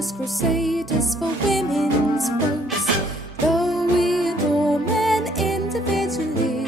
dauntless crusaders for women's votes. Though we adore men individually,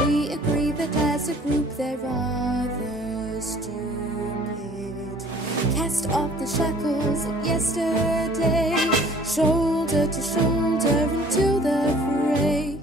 we agree that as a group they're rather stupid. Cast off the shackles of yesterday, shoulder to shoulder into the fray.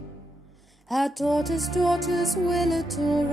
Our daughters' daughters will adore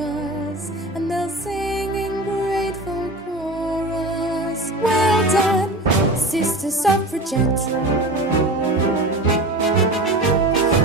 Sister Suffragette.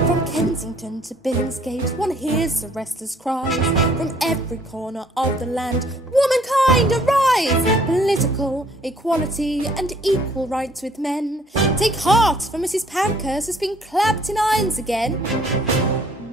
From Kensington to Billingsgate, one hears the restless cries from every corner of the land. Womankind, arise! Political equality and equal rights with men. Take heart, for Mrs. Pankhurst has been clapped in irons again.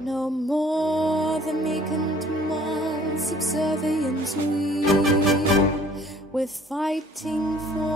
No more the meek and mild subservient we. We're fighting for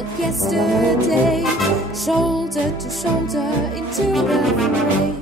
of yesterday, shoulder to shoulder into the fray.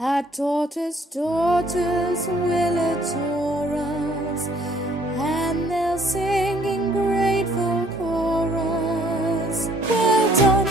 Our daughters, daughters will adore us, and they'll sing in grateful chorus. Well done,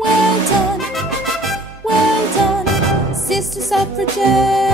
well done, well done, Sister Suffragette.